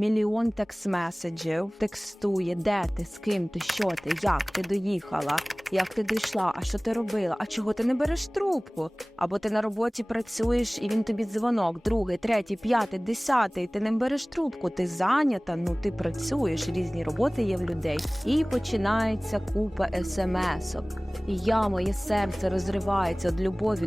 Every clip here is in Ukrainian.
мільйон текст-меседжів, текстує, де ти, з ким ти, що ти, як ти доїхала, як ти дійшла, а що ти робила, а чого ти не береш трубку? Або ти на роботі працюєш і він тобі дзвонок, другий, третій, п'ятий, десятий. Ти не береш трубку, ти зайнята, ну ти працюєш, різні роботи є в людей. І починається купа смс-ок. І я, моє серце розривається від любові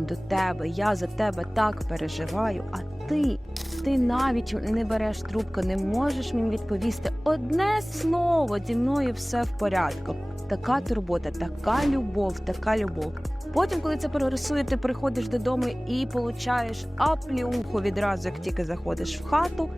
до тебе. Я за тебе так переживаю. А ти, ти навіть не береш трубку, не можеш мені відповісти одне слово. Зі мною все в порядку. Така турбота, така любов, така любов. Потім, коли це прогресує, ти приходиш додому і получаєш апліуху відразу, як тільки заходиш в хату.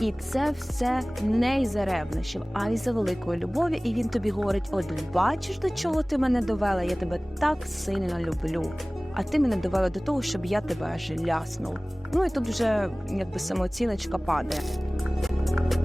І це все не із-за ревнощів, а із-за великої любові. І він тобі говорить: от бачиш, до чого ти мене довела? Я тебе так сильно люблю. А ти мене довела до того, щоб я тебе аж ляснув. Ну і тут вже якби самооціночка падає.